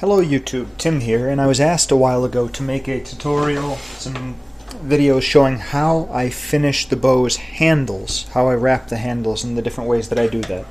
Hello YouTube, Tim here, and I was asked a while ago to make a tutorial, some videos showing how I finish the bow's handles, how I wrap the handles and the different ways that I do that.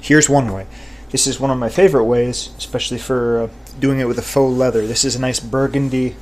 Here's one way. This is one of my favorite ways, especially for uh, doing it with a faux leather. This is a nice burgundy,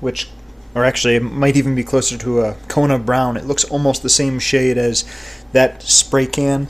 which, or actually it might even be closer to a Kona brown. It looks almost the same shade as that spray can.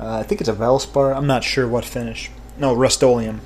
Uh, I think it's a Valspar, I'm not sure what finish. No, Rust-Oleum.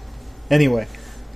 Anyway,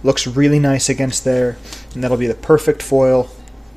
looks really nice against there, and that'll be the perfect foil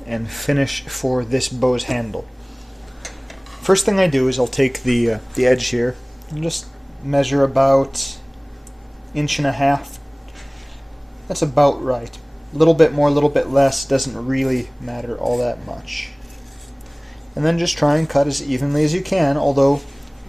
and finish for this bow's handle. First thing I do is I'll take the uh, the edge here and just measure about inch and a half. That's about right. A little bit more, a little bit less doesn't really matter all that much. And then just try and cut as evenly as you can, although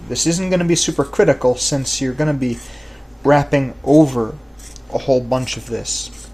this isn't going to be super critical since you're going to be wrapping over a whole bunch of this.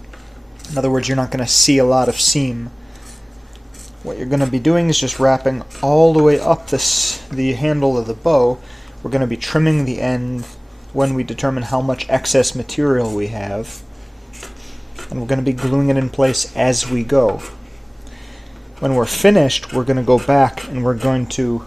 In other words, you're not going to see a lot of seam. What you're going to be doing is just wrapping all the way up this the handle of the bow. We're going to be trimming the end when we determine how much excess material we have. And we're going to be gluing it in place as we go. When we're finished, we're going to go back and we're going to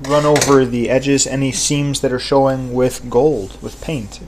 run over the edges, any seams that are showing with gold, with paint.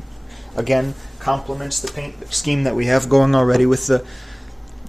Again, complements the paint scheme that we have going already with the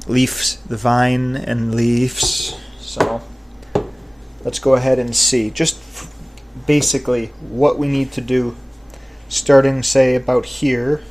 leaves, the vine and leaves. So let's go ahead and see just basically what we need to do starting say about here.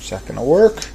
Is that going to work?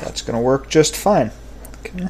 That's going to work just fine. Okay.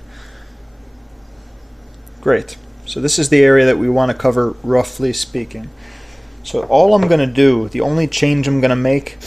Great. So this is the area that we want to cover roughly speaking. So all I'm going to do, the only change I'm going to make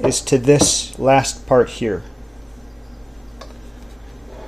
is to this last part here.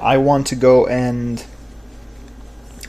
I want to go and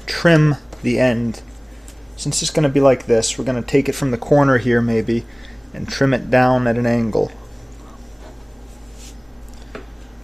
trim the end. Since it's going to be like this, we're going to take it from the corner here maybe and trim it down at an angle.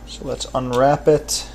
So let's unwrap it.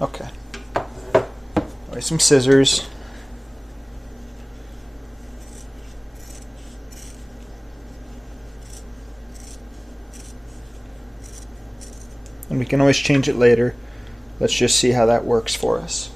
Okay some scissors. And we can always change it later. Let's just see how that works for us.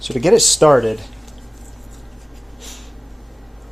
So to get it started,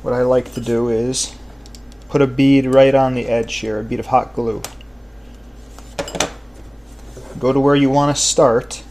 what I like to do is put a bead right on the edge here, a bead of hot glue. Go to where you want to start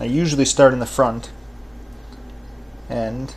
I usually start in the front and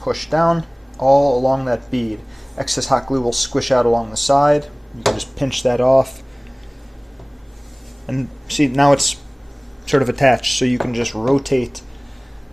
push down all along that bead. Excess hot glue will squish out along the side. You can just pinch that off. And see, now it's sort of attached, so you can just rotate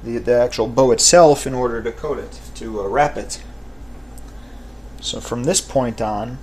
the, the actual bow itself in order to coat it, to uh, wrap it. So from this point on,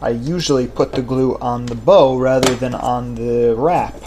I usually put the glue on the bow rather than on the wrap.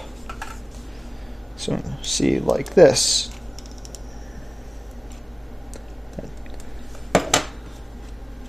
So see like this.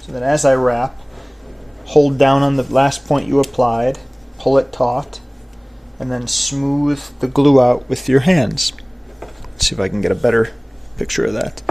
So then as I wrap, hold down on the last point you applied, pull it taut, and then smooth the glue out with your hands. Let's see if I can get a better picture of that.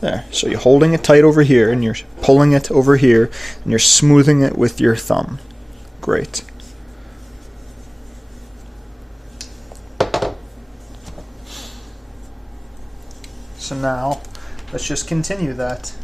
There. So you're holding it tight over here and you're pulling it over here and you're smoothing it with your thumb. Great. So now, let's just continue that.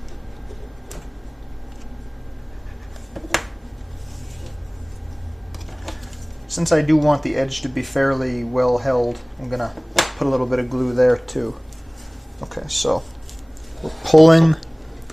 Since I do want the edge to be fairly well held, I'm going to put a little bit of glue there too. Okay, so we're pulling.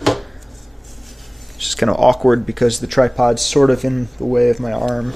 It's just kind of awkward because the tripod's sort of in the way of my arm.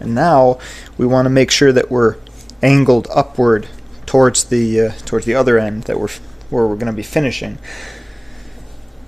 And now we want to make sure that we're angled upward towards the uh, towards the other end that we're where we're going to be finishing.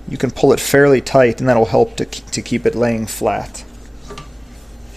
You can pull it fairly tight, and that'll help to to keep it laying flat.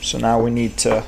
So now we need to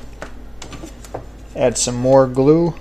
add some more glue.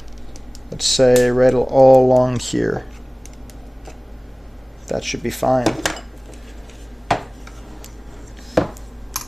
Let's say right all along here. That should be fine.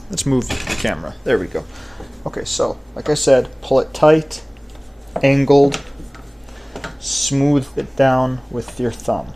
Let's move the camera. There we go. Okay, so like I said, pull it tight angled, smooth it down with your thumb.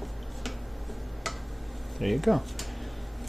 There you go.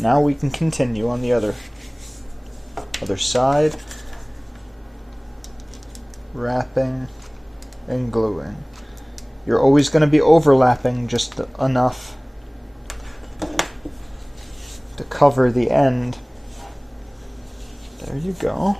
Now we can continue on the other other side, wrapping and gluing. You're always going to be overlapping just enough to cover the end. There you go.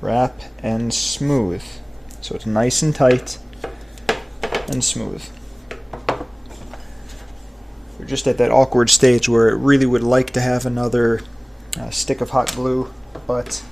Wrap and smooth. So it's nice and tight and smooth. We're just at that awkward stage where it really would like to have another uh, stick of hot glue, but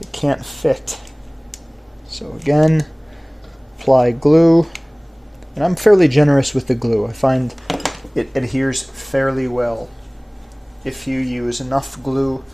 it can't fit. So again, apply glue. And I'm fairly generous with the glue. I find it adheres fairly well if you use enough glue.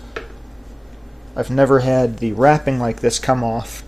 I've never had the wrapping like this come off.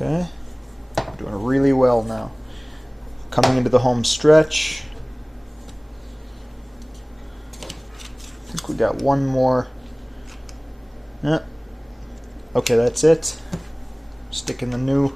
Okay, doing really well now. Coming into the home stretch. I think we got one more. Yeah. Okay, that's it stick in the new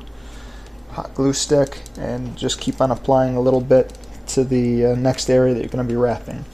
hot glue stick and just keep on applying a little bit to the uh, next area that you're going to be wrapping.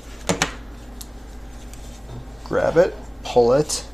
Grab it, pull it,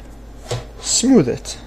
smooth it.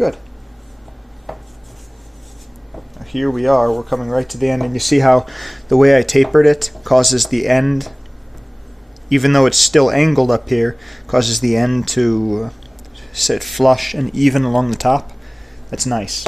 Good. Now here we are, we're coming right to the end and you see how the way I tapered it causes the end, even though it's still angled up here, causes the end to uh, sit flush and even along the top. That's nice.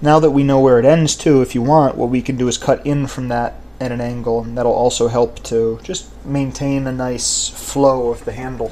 Now that we know where it ends too, if you want, what we can do is cut in from that at an angle, and that'll also help to just maintain a nice flow of the handle.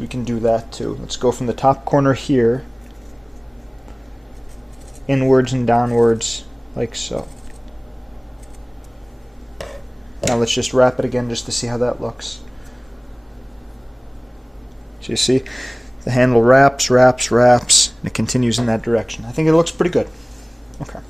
We can do that too. Let's go from the top corner here, inwards and downwards, like so. Now let's just wrap it again just to see how that looks. So you see, the handle wraps, wraps, wraps, and it continues in that direction. I think it looks pretty good. Okay.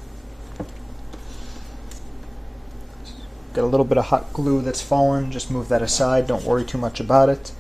Got a little bit of hot glue that's fallen, just move that aside, don't worry too much about it.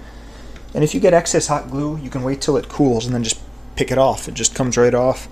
And if you get excess hot glue, you can wait till it cools and then just pick it off. It just comes right off.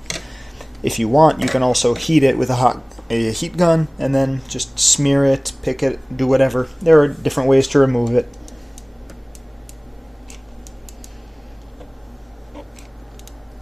If you want, you can also heat it with a hot a heat gun and then just smear it, pick it, do whatever. There are different ways to remove it.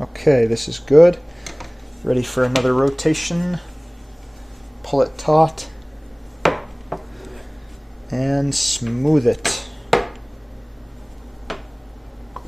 Okay, this is good. Ready for another rotation. Pull it taut. And smooth it.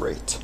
Great.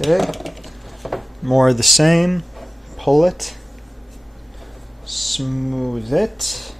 Okay. More of the same. Pull it smooth it.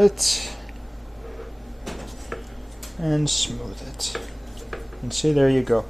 It and smooth it. And see, there you go.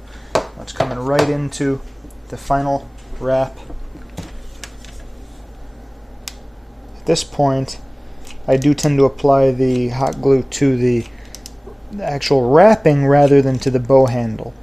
That's coming right into the final wrap. At this point, I do tend to apply the hot glue to the, the actual wrapping rather than to the bow handle.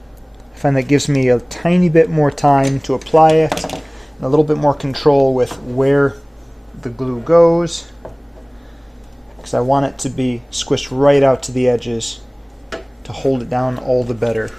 I find that gives me a tiny bit more time to apply it and a little bit more control with where the glue goes because I want it to be squished right out to the edges to hold it down all the better.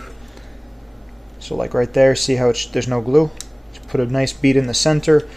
So like right there, see how there's no glue? Just put a nice bead in the center,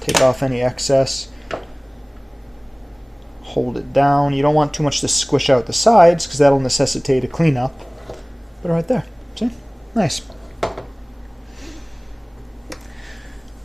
take off any excess, hold it down. You don't want too much to squish out the sides because that'll necessitate a cleanup. But right there, see? Nice.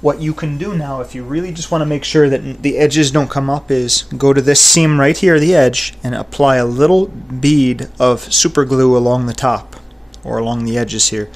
What you can do now, if you really just want to make sure that the edges don't come up, is go to this seam right here, the edge, and apply a little bead of super glue along the top or along the edges here.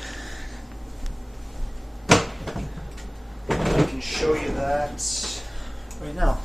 I can show you that right now.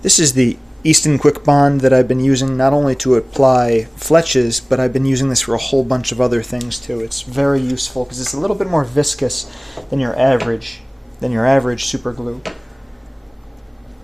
This is the Easton Quick Bond that I've been using not only to apply fletches, but I've been using this for a whole bunch of other things too. It's very useful because it's a little bit more viscous than your average than your average super glue.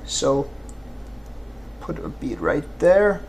So put a bead right there.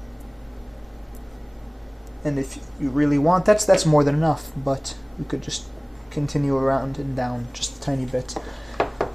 And if you really want, that's that's more than enough, but you could just continue around and down just a tiny bit.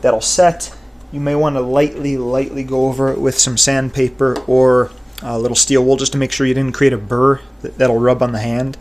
That'll set. You may want to lightly, lightly go over it with some sandpaper or a little steel wool just to make sure you didn't create a burr that'll rub on the hand.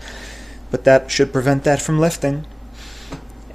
But that should prevent that from lifting.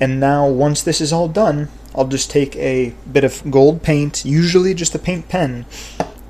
And now, once this is all done, I'll just take a bit of gold paint, usually just a paint pen,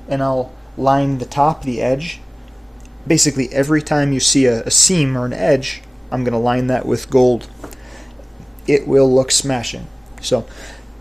and I'll line the top, the edge. Basically, every time you see a, a seam or an edge, I'm going to line that with gold. It will look smashing. So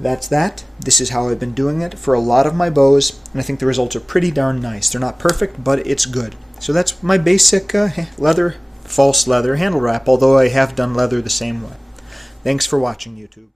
that's that. This is how I've been doing it for a lot of my bows, and I think the results are pretty darn nice. They're not perfect, but it's good. So that's my basic uh, leather, false leather handle wrap, although I have done leather the same way. Thanks for watching, YouTube.